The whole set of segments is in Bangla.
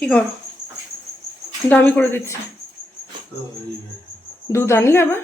কি করো? আমি করে দিচ্ছি। দুধ আনলে আবার?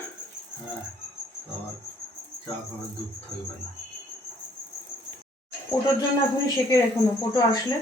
পোটোর জন্য আপনি শেখে রেখো না, পোটো আসলে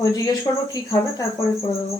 ওই জিজ্ঞেস করব কি খাবে, তারপরে করে দেবো।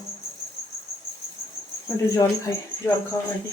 একটু জল খাই, জল খাওয়া হয়নি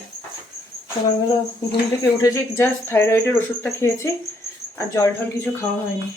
সকালবেলা ঘুম থেকে উঠেছি জাস্ট থাইরয়েডের ওষুধটা খেয়েছি, আর জল টল কিছু খাওয়া হয়নি।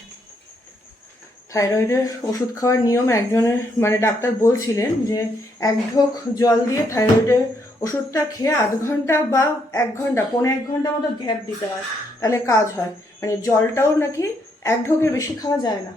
থাইরয়েডের ওষুধ খাওয়ার নিয়ম একজনের মানে ডাক্তার বলছিলেন যে এক ঢোক জল দিয়ে থাইরয়েডের ওষুধটা খেয়ে আধ ঘণ্টা বা এক ঘণ্টা, পৌনে এক ঘণ্টা মতো গ্যাপ দিতে হয়। তাহলে কাজ হয়। মানে জলটাও নাকি এক ঢোকের বেশি খাওয়া যায় না।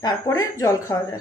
তারপরে জল খাওয়া যায়।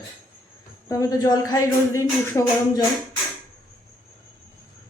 তো আমি তো জল খাই রোজ দিন, উষ্ণ গরম জল।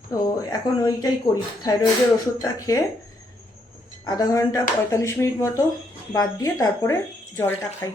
তো এখন ওইটাই করি। থাইরয়েডের ওষুধটা খেয়ে আধা ঘণ্টা পঁয়তাল্লিশ মিনিট মতো বাদ দিয়ে তারপরে জলটা খাই।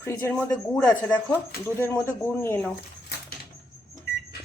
ফ্রিজের মধ্যে গুড় আছে, দেখো। দুধের মধ্যে গুড় নিয়ে নাও।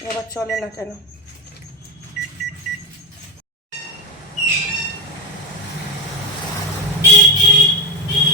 এবার চলে না কেন?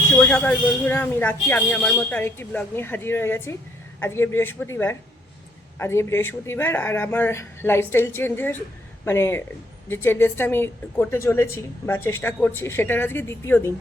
শুভ সকাল বন্ধুরা, আমি রাখছি আমি আমার মতো আরেকটি ব্লগ নিয়ে হাজির হয়ে গেছি। আজকে বৃহস্পতিবার। আজকে বৃহস্পতিবার আর আমার লাইফস্টাইল চেঞ্জের মানে যে চেঞ্জেসটা আমি করতে চলেছি বা চেষ্টা করছি, সেটার আজকে দ্বিতীয় দিন।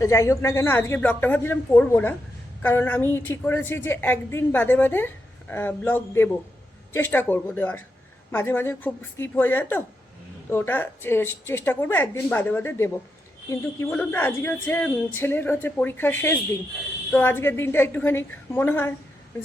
তো যাই হোক না কেন, আজকে ব্লগটা ভাবছিলাম করব না, কারণ আমি ঠিক করেছি যে একদিন বাদে বাদে ব্লগ দেব, চেষ্টা করব দেওয়ার। মাঝে মাঝে খুব স্কিপ হয়ে যায় তো তো ওটা চেষ্টা করব একদিন বাদে বাদে দেবো। কিন্তু কি বলুন তো, আজকে হচ্ছে ছেলের হচ্ছে পরীক্ষার শেষ দিন, তো আজকের দিনটা একটুখানি মনে হয়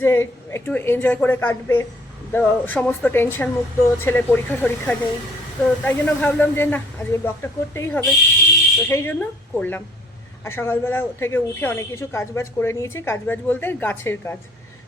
যে একটু এনজয় করে কাটবে সমস্ত টেনশন মুক্ত ছেলের পরীক্ষা টরীক্ষা নেই, তো তাই জন্য ভাবলাম যে না, আজকে ব্লগটা করতেই হবে, তো সেই জন্য করলাম। আর সকালবেলা থেকে উঠে অনেক কিছু কাজবাজ করে নিয়েছি। কাজবাজ বলতে গাছের কাজ।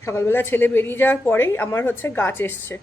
সকালবেলা ছেলে বেরিয়ে যাওয়ার পরেই আমার হচ্ছে গাছ এসছে।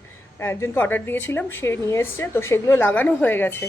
একজনকে অর্ডার দিয়েছিলাম, সে নিয়ে এসছে। তো সেগুলো লাগানো হয়ে গেছে।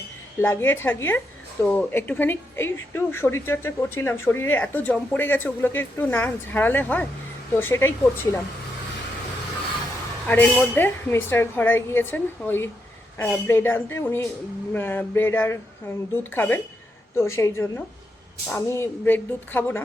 লাগিয়ে ঠাগিয়ে তো একটুখানি এই একটু শরীরচর্চা করছিলাম। শরীরে এত জম পড়ে গেছে, ওগুলোকে একটু না ঝাড়ালে হয়? তো সেটাই করছিলাম। আর এর মধ্যে মিস্টার ঘরায় গিয়েছেন, ওই ব্রেড আনতে। উনি ব্রেড আর দুধ খাবেন। তো সেই জন্য আমি ব্রেড দুধ খাব না।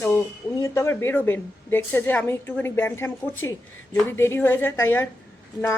তো উনি তো আবার বেরোবেন। দেখছে যে আমি একটুখানি ব্যায়াম ঠ্যাম করছি। যদি দেরি হয়ে যায় তাই আর না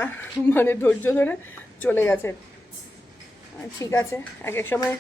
মানে ধৈর্য ধরে চলে গেছে। ঠিক আছে এক এক সময়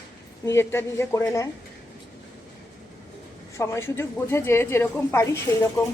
নিজেরটা নিজে করে নেয়। সময় সুযোগ বুঝে যে যেরকম পারি সেই রকম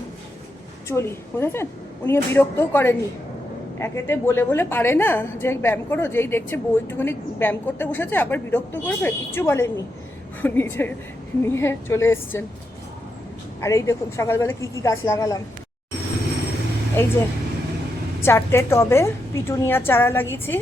চলি, বুঝেছেন? উনিও বিরক্তও করেননি। একেতে বলে বলে পারে না যে ব্যায়াম করো, যেই দেখছে বউ একটুখানি ব্যায়াম করতে বসেছে, আবার বিরক্ত করবে, কিচ্ছু বলেননি। নিজে নিয়ে চলে এসছেন। আর এই দেখুন, সকালবেলা কি কি গাছ লাগালাম। এই যে চারটে টবে পিটুনিয়া চারা লাগিয়েছি,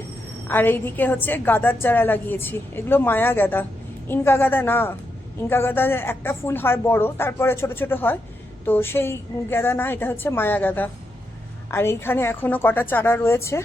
আর এইদিকে হচ্ছে গাদার চারা লাগিয়েছি। এগুলো মায়া গাদা। ইনকা গাদা না। ইনকা গাদা একটা ফুল হয় বড়, তারপরে ছোট ছোট হয়। তো সেই গাদা না, এটা হচ্ছে মায়া গাদা। আর এইখানে এখনও কটা চারা রয়েছে।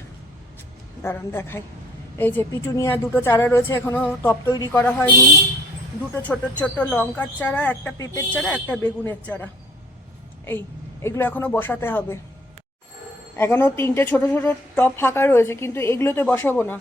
দাঁড়ান দেখাই। এই যে পিটুনিয়া দুটো চারা রয়েছে, এখনও টপ তৈরি করা হয়নি। দুটো ছোট ছোট লঙ্কার চারা, একটা পেঁপের চারা, একটা বেগুনের চারা। এই, এগুলো এখনও বসাতে হবে। এখনও তিনটে ছোট ছোট টব ফাঁকা রয়েছে, কিন্তু এগুলোতে বসাবো না।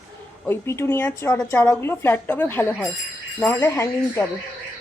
ওই পিটুনিয়ার চারা চারাগুলো ফ্ল্যাট টবে ভালো হয়, নাহলে হ্যাঙ্গিং টবে।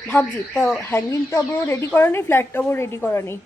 ভাবছি, তা হ্যাঙ্গিং টবও রেডি করা নেই ফ্ল্যাট টবও রেডি করা নেই।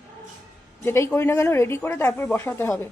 যেটাই করি না কেন রেডি করে তারপর বসাতে হবে।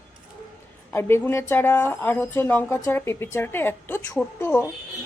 আর বেগুনের চারা, আর হচ্ছে লঙ্কার চারা, পেঁপের চারাটা এত ছোট,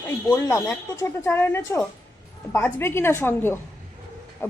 তাই বললাম, এত ছোট চারা এনেছো? বাঁচবে কি না সন্দেহ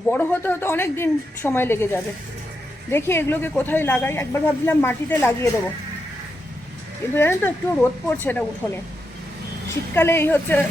বড় হতে হতে অনেক দিন সময় লেগে যাবে। দেখি এগুলোকে কোথায় লাগাই। একবার ভাবছিলাম মাটিতে লাগিয়ে দেবো। কিন্তু জানেন তো, একটু রোদ পড়ছে না উঠোনে। শীতকালে এই হচ্ছে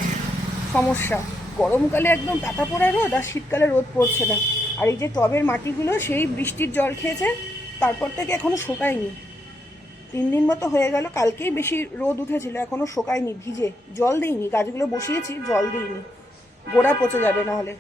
সমস্যা। গরমকালে একদম তাতা পড়ে রোদ আর শীতকালে রোদ পড়ছে না। আর এই যে টবের মাটিগুলো, সেই বৃষ্টির জল খেয়েছে, তারপর থেকে এখনও শুকায়নি। তিন দিন মতো হয়ে গেল, কালকেই বেশি রোদ উঠেছিল, এখনও শোকায়নি, ভিজে। জল দিইনি, গাছগুলো বসিয়েছি, জল দিইনি। গোড়া পচে যাবে নাহলে।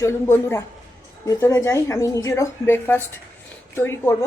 চলুন বন্ধুরা, ভেতরে যাই, আমি নিজেরও ব্রেকফাস্ট তৈরি করব।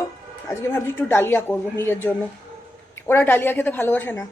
আজকে ভাবছি একটু ডালিয়া করব নিজের জন্য। ওরা ডালিয়া খেতে ভালোবাসে না।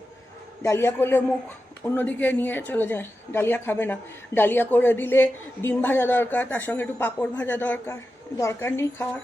ডালিয়া করলে মুখ অন্যদিকে নিয়ে চলে যায়, ডালিয়া খাবে না। ডালিয়া করে দিলে ডিম ভাজা দরকার, তার সঙ্গে একটু পাঁপড় ভাজা দরকার। দরকার নেই খাওয়ার,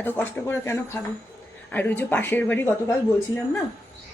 এত কষ্ট করে কেন খাবে? আর ওই যে পাশের বাড়ি গতকাল বলছিলাম না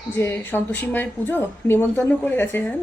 যে সন্তোষী মায়ের পুজো নিমন্ত্রণ করে গেছে হ্যাঁ?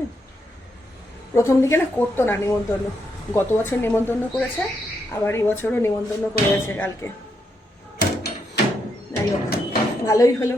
প্রথম দিকে না করতো না নিমন্ত্রণ। গত বছর নিমন্ত্রণ করেছে, আবার এই বছরও নিমন্ত্রণ করে গেছে কালকে। যাই হোক, ভালোই হলো।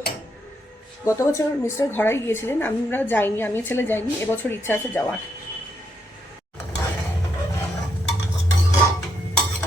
গত বছর মিস্টার ঘরাই গিয়েছিলেন, আমরা যাইনি আমি ছেলে যাইনি, এবছর ইচ্ছা আছে যাওয়ার।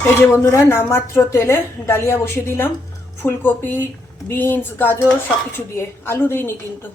এই যে বন্ধুরা, নামমাত্র তেলে ডালিয়া বসিয়ে দিলাম, ফুলকপি বিনস, গাজর সব কিছু দিয়ে। আলু দিইনি কিন্তু।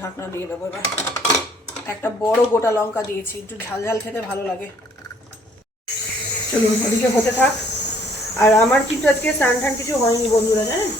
ঢাকনা দিয়ে দেবো এবার। একটা বড় গোটা লঙ্কা দিয়েছি, একটু ঝাল ঝাল খেতে ভালো লাগে। চলুন ওদিকে হতে থাক। আর আমার কিন্তু আজকে স্নান টান কিছু হয়নি বন্ধুরা, জানেন?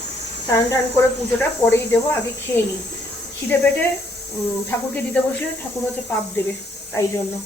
স্নান টান করে পুজোটা পরেই দেবো, আগে খেয়ে নিই। খিদে পেটে ঠাকুরকে দিতে বসলে ঠাকুর হচ্ছে পাপ দেবে, তাই জন্য।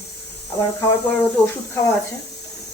আবার খাওয়ার পর হচ্ছে ওষুধ খাওয়া আছে।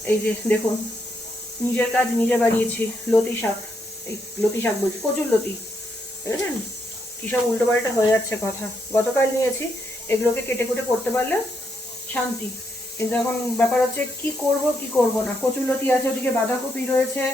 এই যে, দেখুন। নিজের কাজ নিজে বানিয়েছি, লতি শাক। এই লতি শাক বলছি প্রচুর লতি। বুঝলেন? কী সব উল্টো পাল্টা হয়ে যাচ্ছে কথা। গতকাল নিয়েছি, এগুলোকে কেটে কুটে করতে পারলে শান্তি। কিন্তু এখন ব্যাপার হচ্ছে, কি করব কি করব না? কচুর লতি আছে, ওদিকে বাঁধাকপি রয়েছে।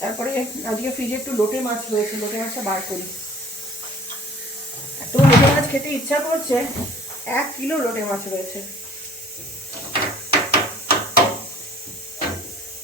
তারপরে আজকে ফ্রিজে একটু লোটে মাছ রয়েছে, লোটে মাছটা বার করি। এত লোটে মাছ খেতে ইচ্ছা করছে, এক কিলো লোটে মাছ রয়েছে।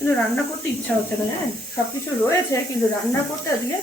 কিন্তু রান্না করতে ইচ্ছা হচ্ছে না জানেন সব কিছু রয়েছে, কিন্তু রান্না করতে আজকে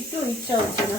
একটু ইচ্ছা হচ্ছে না।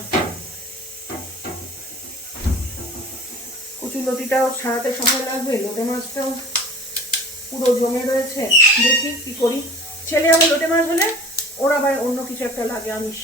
কচুর লতিটাও ছাড়াতে সময় লাগবে, লোটে মাছটাও পুরো জমে রয়েছে। দেখি কি করি। ছেলে আমার লোটে মাছ হলে ওর আবার অন্য কিছু একটা লাগে আমিষ।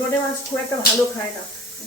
লোটে মাছ খুব একটা ভালো খায় না।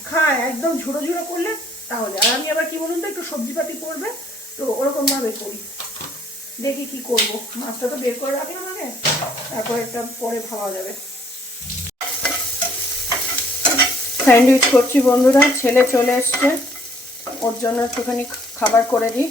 খায়, একদম ঝুড়ো ঝুড়ো করলে তাহলে আর আমি আবার কি বলুন তো, একটু সবজিপাতি করবে, তো ওরকম ভাবে করি। দেখি কি করব। মাছটা তো বের করে রাখলাম আগে তারপর একটা পরে খাওয়া যাবে। স্যান্ডউইচ করছি বন্ধুরা, ছেলে চলে এসছে। ওর জন্য একটুখানি খাবার করে দিই।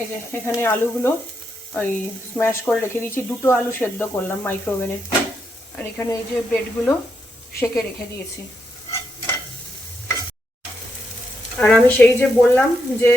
এই যে এখানে আলুগুলো ওই স্ম্যাশ করে রেখে দিয়েছি। দুটো আলু সেদ্ধ করলাম মাইক্রোওভেনে আর এখানে এই যে ব্রেডগুলো সেকে রেখে দিয়েছি। আর আমি সেই যে বললাম যে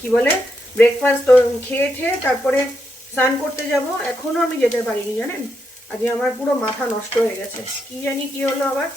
কি বলে? ব্রেকফাস্ট খেয়ে খেয়ে তারপরে স্নান করতে যাব। এখনও আমি যেতে পারিনি, জানেন? আজকে আমার পুরো মাথা নষ্ট হয়ে গেছে। কি জানি কি হলো আবার?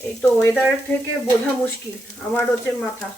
এই তো ওয়েদার থেকে বোঝা মুশকিল। আমার হচ্ছে মাথা।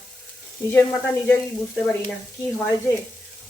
নিজের মাথা নিজেই বুঝতে পারি না। কি হয় যে,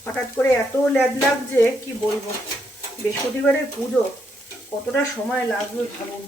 হঠাৎ করে এত ল্যাদ লাগছে কি বলব? বৃহস্পতিবারের পুজো, কতটা সময় লাগবে ভাবুন?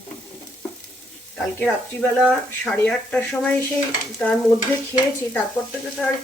কালকে রাত্রিবেলা সাড়ে আটটার সময় এসে তার মধ্যে খেয়েছি, তারপর থেকে তার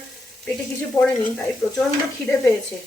পেটে কিছু পড়েনি তাই প্রচণ্ড খিদে পেয়েছে।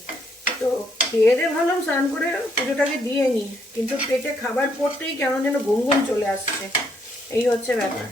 তো খেয়ে দিয়ে ভাবলাম স্নান করে পুজোটাকে দিয়ে নিই কিন্তু পেটে খাবার পড়তেই কেমন যেন ঘুম ঘুম চলে আসছে। এই হচ্ছে ব্যাপার।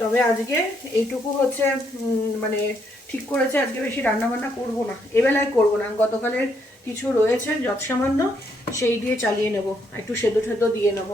তবে আজকে এইটুকু হচ্ছে মানে ঠিক করেছে আজকে বেশি রান্না বান্না করব না। এবেলায় করব না গতকালের কিছু রয়েছে যত সামান্য সেই দিয়ে চালিয়ে নেব একটু সেদ্ধ সেদ্ধ দিয়ে নেব।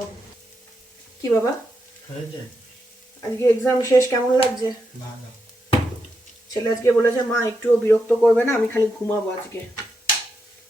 কি বাবা? আজকে এক্সাম শেষ কেমন লাগছে? ভালো। ছেলে আজকে বলেছে মা একটুও বিরক্ত করবে না আমি খালি ঘুমাবো আজকে।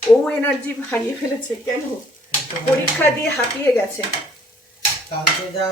ও এনার্জি হারিয়ে ফেলেছে কেন? পরীক্ষা দিয়ে হাঁপিয়ে গেছে। কালকে যা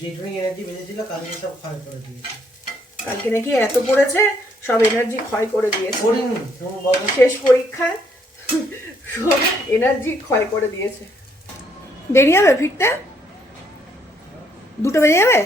যেটুকু এনার্জি বেঁচেছিল কালকে সব ক্ষয় করে দিয়েছে। কালকে নাকি এত পড়েছে সব এনার্জি ক্ষয় করে দিয়েছে। শেষ পরীক্ষায় সব এনার্জি ক্ষয় করে দিয়েছে। দেরি হবে ফিরতে দুটো বেজে যাবে?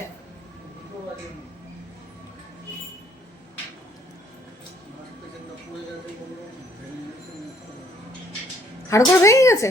হাড় করে ভেঙে গেছে?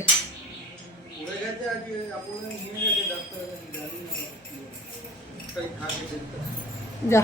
যা।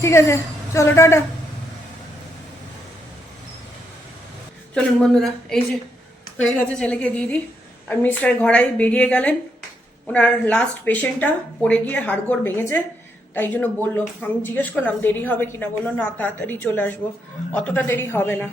ঠিক আছে, চলো, টাটা। চলুন বন্ধুরা, এই যে হয়ে গেছে ছেলেকে দিয়ে দিই। আর মিস্টার ঘরাই বেরিয়ে গেলেন। ওনার লাস্ট পেশেন্টটা পড়ে গিয়ে হাড়গোড় ভেঙেছে। তাই জন্য বলল, আমি জিজ্ঞেস করলাম, দেরি হবে কিনা? বলল, না, তাড়াতাড়ি চলে আসব। অতটা দেরি হবে না।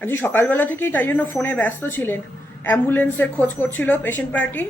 আজকে সকালবেলা থেকেই তাই জন্য ফোনে ব্যস্ত ছিলেন। অ্যাম্বুলেন্সের খোঁজ করছিল পেশেন্ট পার্টি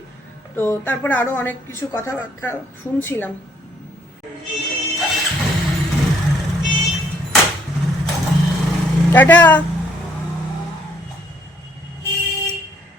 তো তারপরে আরও অনেক কিছু কথাবার্তা শুনছিলাম। টাটা!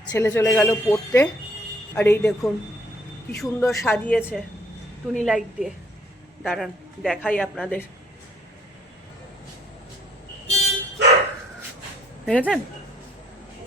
ছেলে চলে গেল পড়তে। আর এই দেখুন, কি সুন্দর সাজিয়েছে। টুনি লাইট দিয়ে। দাঁড়ান, দেখাই আপনাদের। দেখেছেন?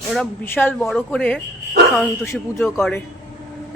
ওরা বিশাল বড় করে সন্তোষী পুজো করে।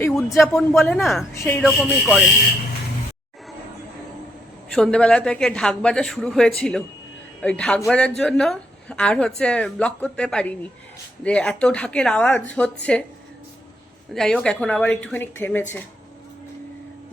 এই উদযাপন বলে না, সেই রকমই করে। সন্ধেবেলা থেকে ঢাক বাজা শুরু হয়েছিল। ওই ঢাক বাজার জন্য আর হচ্ছে ব্লক করতে পারিনি। যে এত ঢাকের আওয়াজ হচ্ছে। যাই হোক, এখন আবার একটুখানি থেমেছে।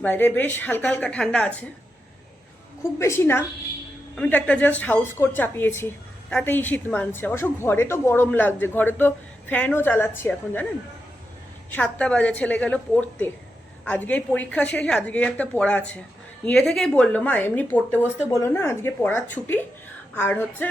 বাইরে বেশ হালকা হালকা ঠান্ডা আছে। খুব বেশি না, আমি তো একটা জাস্ট হাউস কোট চাপিয়েছি। তাতেই শীত মানছে। অবশ্য ঘরে তো গরম লাগছে, ঘরে তো ফ্যানও চালাচ্ছি এখন, জানেন? সাতটা বাজে, ছেলে গেল পড়তে। আজকেই পরীক্ষা শেষ, আজকেই একটা পড়া আছে। নিজে থেকেই বলল, মা, এমনি পড়তে বসতে বলো না, আজকে পড়ার ছুটি। আর হচ্ছে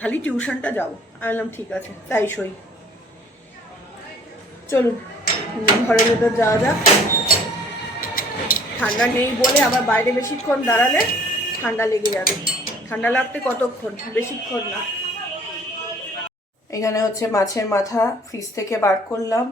খালি টিউশনটা যাও। আমি বললাম, ঠিক আছে, তাই সই। চলুন, ঘরের ভেতর যাওয়া যাক। ঠান্ডা নেই বলে আবার বাইরে বেশিক্ষণ দাঁড়ালে ঠান্ডা লেগে যাবে। ঠান্ডা লাগতে কতক্ষণ? বেশিক্ষণ না। এখানে হচ্ছে মাছের মাথা ফ্রিজ থেকে বার করলাম।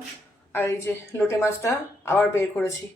আর এই যে লোটে মাছটা আবার বের করেছি।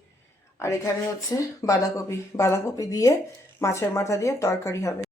আর এখানে হচ্ছে বাঁধাকপি। বাঁধাকপি দিয়ে মাছের মাথা দিয়ে তরকারি হবে।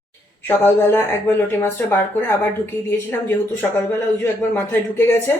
সকালবেলা একবার লোটে মাছটা বার করে আবার ঢুকিয়ে দিয়েছিলাম। যেহেতু সকালবেলা ওই যে একবার মাথায় ঢুকে গেছে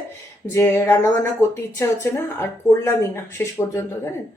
যে রান্নাবান্না করতে ইচ্ছা হচ্ছে না, আর করলামই না শেষ পর্যন্ত, জানেন?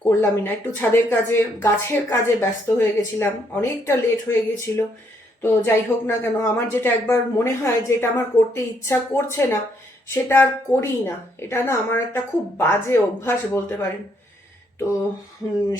করলামই না। একটু ছাদের কাজে, গাছের কাজে ব্যস্ত হয়ে গেছিলাম। অনেকটা লেট হয়ে গেছিল। তো যাই হোক না কেন, আমার যেটা একবার মনে হয় যে এটা আমার করতে ইচ্ছা করছে না, সেটা আর করি না। এটা না আমার একটা খুব বাজে অভ্যাস বলতে পারেন। তো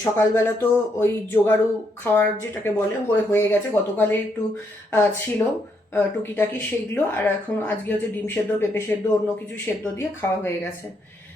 সকালবেলা তো ওই জোগাড়ু খাওয়ার যেটাকে বলে হয়ে গেছে গতকালে একটু ছিল টুকিটাকি সেইগুলো, আর এখন আজকে হচ্ছে ডিম সেদ্ধ, পেঁপে সেদ্ধ, অন্য কিছু সেদ্ধ দিয়ে খাওয়া হয়ে গেছে।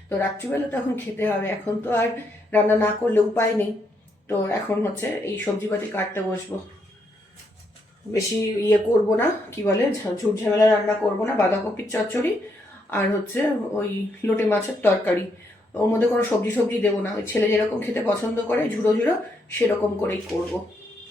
তো রাত্রিবেলা তো এখন খেতে হবে, এখন তো আর রান্না না করলে উপায় নেই। তো এখন হচ্ছে এই সবজিপাতি কাটতে বসবো। বেশি ইয়ে করব না, কি বলে ঝুট ঝামেলা রান্না করব না, বাঁধাকপির চচ্চড়ি আর হচ্ছে ওই লোটে মাছের তরকারি। ওর মধ্যে কোনো সবজি সবজি দেবো না, ওই ছেলে যেরকম খেতে পছন্দ করে, ঝুড়ো ঝুড়ো সেরকম করেই করব।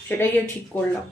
সেটাই ঠিক করলাম।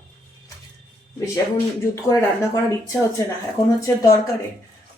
বেশি এখন জুত করে রান্না করার ইচ্ছা হচ্ছে না, এখন হচ্ছে দরকারে,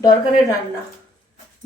দরকারের রান্না।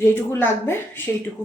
যেইটুকু লাগবে সেইটুকু।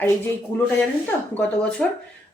আর এই যে কুলোটা জানেন তো, গত বছর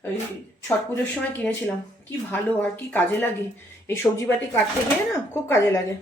ওই ছট পুজোর সময় কিনেছিলাম, কি ভালো আর কি কাজে লাগে। এই সবজিপাতি কাটতে গিয়ে না খুব কাজে লাগে।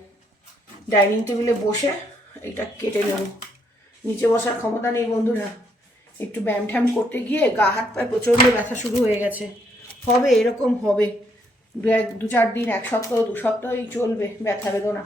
ডাইনিং টেবিলে বসে এটা কেটে নেব। নিচে বসার ক্ষমতা নেই বন্ধুরা। একটু ব্যায়াম ঠ্যাম করতে গিয়ে গা হাত পায়ে প্রচণ্ড ব্যথা শুরু হয়ে গেছে। হবে এরকম হবে। দু চার দিন, এক সপ্তাহ, দু সপ্তাহই চলবে ব্যথা বেদনা।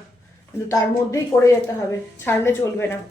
কিন্তু তার মধ্যেই করে যেতে হবে, ছাড়লে চলবে না।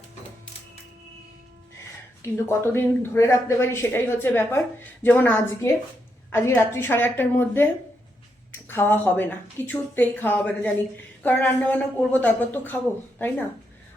কিন্তু কতদিন ধরে রাখতে পারি সেটাই হচ্ছে ব্যাপার। যেমন আজকে আজকে রাত্রি সাড়ে আটটার মধ্যে খাওয়া হবে না। কিছুতেই খাওয়া হবে না, জানি। কারণ রান্না বান্না করব, তারপর তো খাব, তাই না?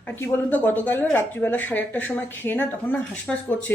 আর কি বলুন তো, গতকাল রাত্রিবেলা সাড়ে আটটার সময় খেয়ে না, তখন না হাঁসফাঁস করছে।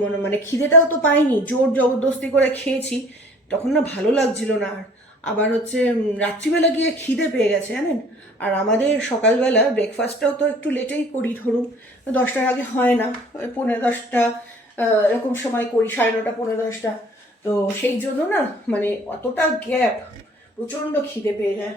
মনে মানে খিদেটাও তো পাইনি, জোর জবরদস্তি করে খেয়েছি। তখন না ভালো লাগছিল না আর। আবার হচ্ছে রাত্রিবেলা গিয়ে খিদে পেয়ে গেছে, জানেন? আর আমাদের সকালবেলা ব্রেকফাস্টটাও তো একটু লেটেই করি ধরুন। দশটার আগে হয় না পনেরো দশটা এরকম সময় করি, সাড়ে নটা পনেরো দশটা। তো সেই জন্য না মানে অতটা গ্যাপ প্রচণ্ড খিদে পেয়ে যায়।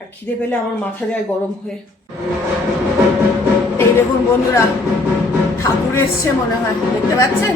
আর খিদে পেলে আমার মাথা যায় গরম হয়ে। এই দেখুন বন্ধুরা, ঠাকুর এসছে মনে হয়, দেখতে পাচ্ছেন?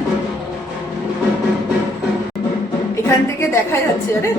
এখান থেকে দেখা যাচ্ছে, আরে।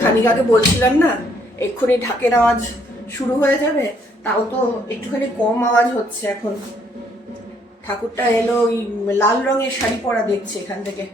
খানিক আগে বলছিলাম না, এক্ষুনি ঢাকের আওয়াজ শুরু হয়ে যাবে, তাও তো একটুখানি কম আওয়াজ হচ্ছে এখন। ঠাকুরটা এলো ওই লাল রঙের শাড়ি পরা দেখছে এখান থেকে।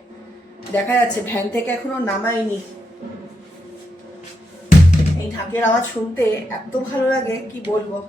দেখা যাচ্ছে, ভ্যান থেকে এখনও নামায়নি। এই ঢাকের আওয়াজ শুনতে এত ভালো লাগে, কি বলব?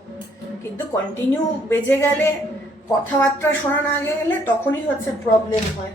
কিন্তু কন্টিনিউ বেজে গেলে, কথাবার্তা শোনা না গেলে তখনই হচ্ছে প্রবলেম হয়।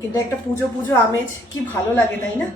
কিন্তু একটা পুজো পুজো আমেজ, কি ভালো লাগে, তাই না?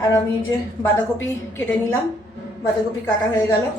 আর আমি যে বাঁধাকপি কেটে নিলাম, বাঁধাকপি কাটা হয়ে গেল।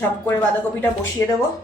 ঝপ করে বাঁধাকপিটা বসিয়ে দেবো।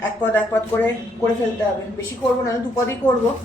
এক পদ এক পদ করে করে ফেলতে হবে। বেশি করব না, দু পদই করব।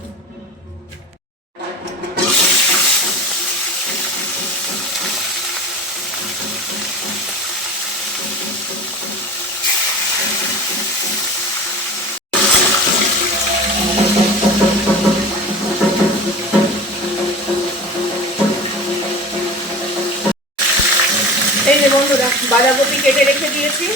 এই যে বন্ধুরা, বাঁধাকপি কেটে রেখে দিয়েছি।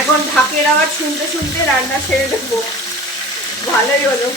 এখন ঢাকের আওয়াজ শুনতে শুনতে রান্না ছেড়ে দেবো ভালোই হলো।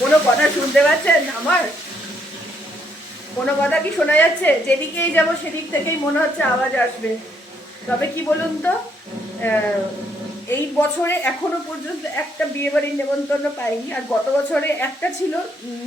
কোনো কথা শুনতে পাচ্ছেন আমার? কোনো কথা কি শোনা যাচ্ছে? যেদিকেই যাব সেদিক থেকেই মনে হচ্ছে আওয়াজ আসবে। তবে কি বলুন তো? এই বছরে এখনও পর্যন্ত একটা বিয়ে বাড়ির নেমন্তন্ন পাইনি। আর গত বছরে একটা ছিল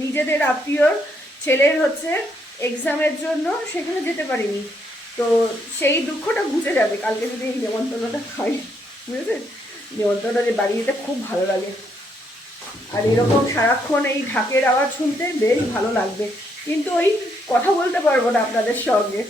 নিজেদের আত্মীয় ছেলের হচ্ছে এক্সামের জন্য সেখানে যেতে পারিনি। তো সেই দুঃখটা ঘুচে যাবে কালকে যদি এই নেমন্তন্নটা খাই বুঝেছেন? নেমন্তন্ন যে বাড়ি যেতে খুব ভালো লাগে। আর এরকম সারাক্ষণ এই ঢাকের আওয়াজ শুনতে বেশ ভালো লাগবে। কিন্তু ওই কথা বলতে পারব না আপনাদের সঙ্গে।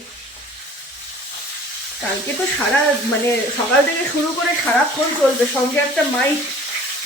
কালকে তো সারা মানে সকাল থেকে শুরু করে সারাক্ষণ চলবে, সঙ্গে একটা মাইক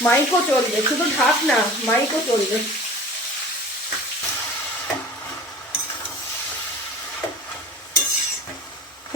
মাইকও চলবে, শুধু ঢাক না মাইকও চলবে।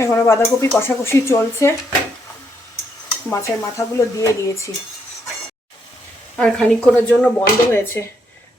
এখনও বাঁধাকপি কষাকষি চলছে। মাছের মাথাগুলো দিয়ে দিয়েছি। আর খানিকক্ষণের জন্য বন্ধ হয়েছে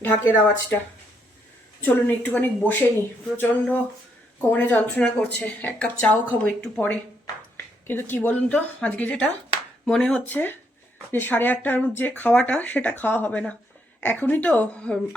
ঢাকের আওয়াজটা। চলুন একটুখানি বসে নি প্রচণ্ড কোমরে যন্ত্রণা করছে। এক কাপ চাও খাব একটু পরে। কিন্তু কি বলুন তো, আজকে যেটা মনে হচ্ছে যে সাড়ে আটটার যে খাওয়াটা, সেটা খাওয়া হবে না। এখনই তো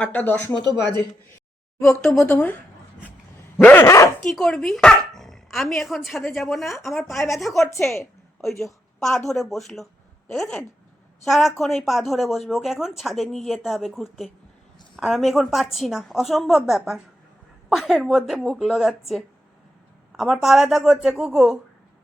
আটটা দশ মতো বাজে। বক্তব্য তোমার? কি করবি? আমি এখন ছাদে যাব না, আমার পায়ে ব্যথা করছে। ওই যে, পা ধরে বসল, দেখেছেন? সারাক্ষণ এই পা ধরে বসবে, ওকে এখন ছাদে নিয়ে যেতে হবে ঘুরতে। আর আমি এখন পাচ্ছি না, অসম্ভব ব্যাপার। পায়ের মধ্যে মুখ লাগাচ্ছে। আমার পা ব্যথা করছে কুকু।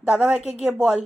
দাদাভাইকে গিয়ে বল।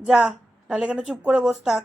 যা নাহলে এখানে চুপ করে বস থাক।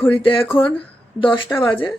ঘড়িতে এখন দশটা বাজে।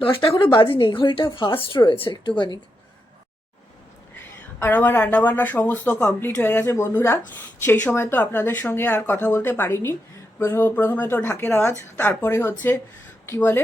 দশটা কোনো এখনও বাজেনি ঘড়িটা ফাস্ট রয়েছে একটুখানি। আর আমার রান্নাবান্না সমস্ত কমপ্লিট হয়ে গেছে বন্ধুরা। সেই সময় তো আপনাদের সঙ্গে আর কথা বলতে পারিনি। প্রথমে তো ঢাকের আওয়াজ তারপরে হচ্ছে কি বলে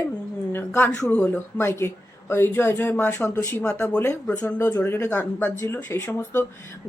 গান শুরু হলো মাইকে। ওই জয় জয় মা সন্তোষী মাতা বলে প্রচণ্ড জোরে জোরে গান বাজছিল। সেই সমস্ত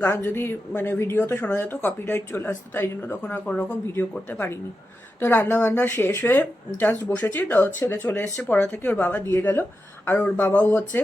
গান যদি মানে ভিডিওতে শোনা যেত কপিরাইট চলে আসতো, তাই জন্য তখন আর কোনো রকম ভিডিও করতে পারিনি। তো রান্না বান্না শেষ হয়ে জাস্ট বসেছি। ছেলে চলে এসছে, পড়া থেকে ওর বাবা দিয়ে গেল। আর ওর বাবাও হচ্ছে,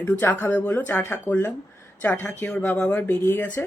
একটু চা খাবে বলো, চা ঠা করলাম। চা ঠা খেয়ে ওর বাবা আবার বেরিয়ে গেছে।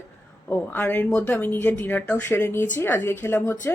ও, আর এর মধ্যে আমি নিজের ডিনারটাও সেরে নিয়েছি। আজকে খেলাম হচ্ছে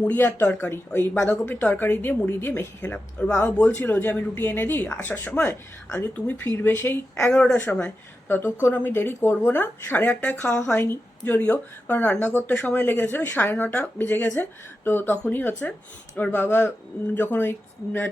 মুড়ি আর তরকারি, ওই বাঁধাকপির তরকারি দিয়ে মুড়ি দিয়ে মেখে খেলাম। ওর বাবা বলছিল যে, আমি রুটি এনে দিই আসার সময়, আজ তুমি ফিরবে সেই এগারোটার সময়। ততক্ষণ আমি দেরি করব না, সাড়ে আটটায় খাওয়া হয়নি যদিও, কারণ রান্না করতে সময় লেগেছে সাড়ে নটা বেজে গেছে। তো তখনই হচ্ছে, ওর বাবা যখন ওই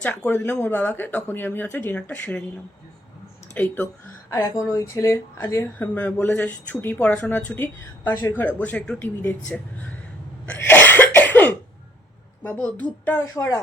চা করে দিলাম ওর বাবাকে, তখনই আমি হচ্ছে ডিনারটা সেরে নিলাম। এই তো। আর এখন ওই ছেলে আজ বলেছে ছুটি, পড়াশোনার ছুটি, পাশের ঘরে বসে একটু টিভি দেখছে। বাবু, ধূপটা সরা।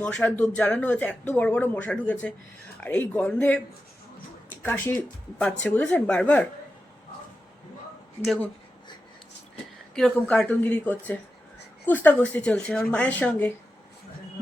মশার ধূপ জ্বালানো হয়েছে, এত বড় বড় মশা ঢুকেছে। আর এই গন্ধে কাশি পাচ্ছে, বুঝেছেন বারবার? দেখুন, কীরকম কার্টুনগিরি করছে। কুস্তা কুস্তি চলছে আমার মায়ের সঙ্গে।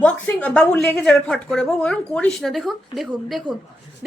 বক্সিং বাবু, লেগে যাবে ফট করে। বাবু এরকম করিস না, দেখুন দেখুন দেখুন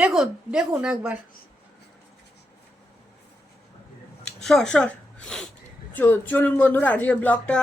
দেখুন দেখুন একবার। সর সর। চলুন বন্ধুরা আজকে ব্লগটা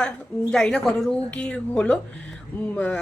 যাই জানি না কতটুকু কি হলো।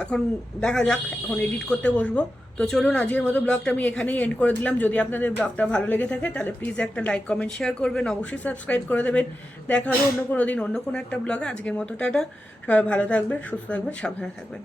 এখন দেখা যাক, এখন এডিট করতে বসবো। তো চলুন, আজকের মতো ব্লগটা আমি এখানেই এন্ড করে দিলাম। যদি আপনাদের ব্লগটা ভালো লেগে থাকে, তাহলে প্লিজ একটা লাইক কমেন্ট শেয়ার করবেন। অবশ্যই সাবস্ক্রাইব করে দেবেন। দেখা হবে অন্য কোনো দিন, অন্য কোনো একটা ব্লগে। আজকের মতো, টাটা। সবাই ভালো থাকবেন, সুস্থ থাকবেন, সাবধানে থাকবেন।